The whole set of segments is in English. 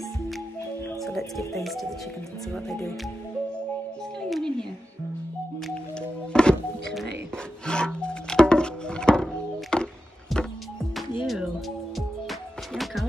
So let's give these to the chickens and see what they do. What's going on in here? Okay. Ew. Yucko.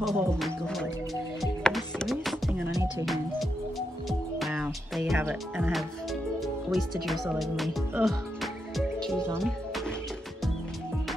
Oh my god. Are you serious? Hang on, I need two hands. Wow, there you have it. And I have oyster juice all over me. Ugh. Cheese on.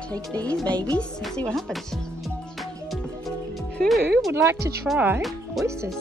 Take these babies and see what happens. Who would like to try oysters?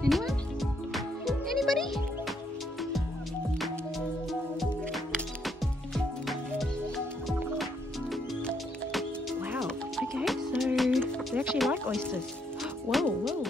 Anyone? Anybody? Wow. Okay, so they actually like oysters. Whoa, whoa.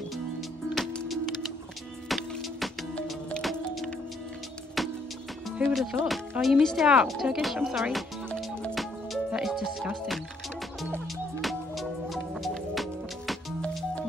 Who would have thought? Oh, you missed out. Turkish, I'm sorry. That is disgusting.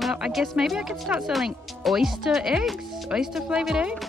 Well, I guess maybe I could start selling oyster eggs, oyster flavored eggs,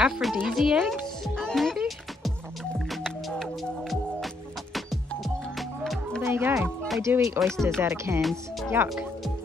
Aphrodisi eggs, maybe. Well, there you go. They do eat oysters out of cans. Yuck.